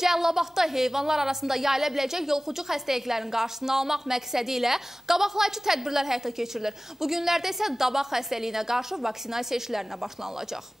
Cəllabadda heyvanlar arasında yayıla biləcək yolxucu xəstəliklərin qarşısını almaq məqsədi ilə qabaqlayıcı tədbirlər həyata keçirilir. Bu günlərdə isə dabaq xəstəliyinə qarşı vaksinasiya işlərinə başlanılacaq.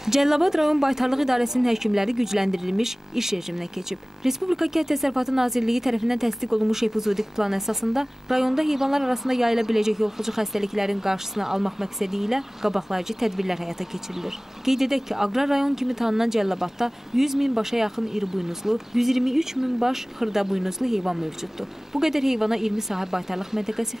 Cəllabad rayon baytarlıq idarəsinin həkimləri gücləndirilmiş iş rejiminə keçib. Respublika Kənd Təsərrüfatı Nazirliyi tərəfindən təsdiq olunmuş epizodik plan əsasında rayonda heyvanlar arasında yayıla biləcək yolxucu xəstəliklərin qarşısını almaq məqsədi ilə qabaqlayıcı tədbirlər həyata keçirilir. Qeyd edək ki, aqrar rayon kimi tanınan Cəllabadda 100 min başa yaxın iri buynuzlu, 123 min baş xırda buynuzlu heyvan mövcuddur. Bu qədər heyvana 20 sahə baytarlıq məntəqəsi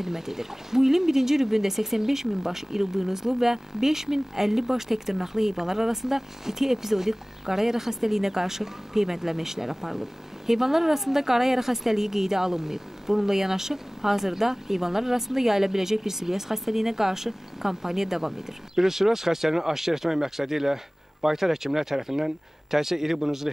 xidmət edir. Bu ilin birinci rübündə 85 min baş iri buynuzlu və 5 min 50 baş tək dırnaqlı heyvanlar arasında arasında iti epizodik qara yara xəstəliyinə qarşı peyvəndləmə işləri aparılıb. Heyvanlar arasında qara yara xəstəliyi qeydə alınmayıb. Bununla yanaşı, hazırda heyvanlar arasında yayıla biləcək bruselyoz xəstəliyinə qarşı kampaniya davam edir. Bruselyoz xəstəliyini aşkar etmək məqsədi ilə baytar həkimlər tərəfindən təkcə iri buynuzlu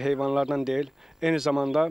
heyvanlardan deyil, eyni zamanda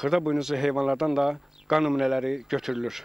xırda buynuzlu heyvanlardan da qan nümunələri götürülür.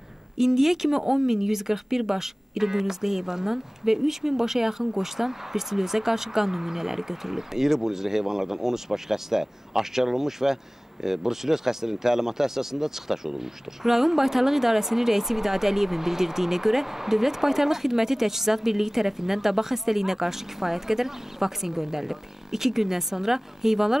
İndiyə kimi 10.141 baş iri buynuzlu heyvandan və 3000 başa yaxın qoçdan bruselyoza qarşı qan nümunələri götürülüb. İri buynuzlu heyvanlardan 13 baş xəstə aşkar olunmuş və e, bruselyoz xəstəliyinin təlimatı əsasında çıxdaş olunmuşdur. Rayon Baytarlıq İdarəsinin rəisi Vidadi Əliyevin bildirdiyinə görə, Dövlət Baytarlıq Xidməti Təchizat Birliyi tərəfindən dabaq xəstəliyinə qarşı kifayət qədər vaksin göndərilib. İki gündən sonra heyvanlar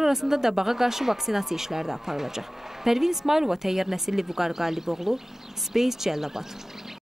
arasında dabağa qarşı vaksinasiya işləri də aparılacaq. Pərvin İsmailova, Təyyar Nəsilli, Vüqar Qaliboğlu, Space Cəllabad.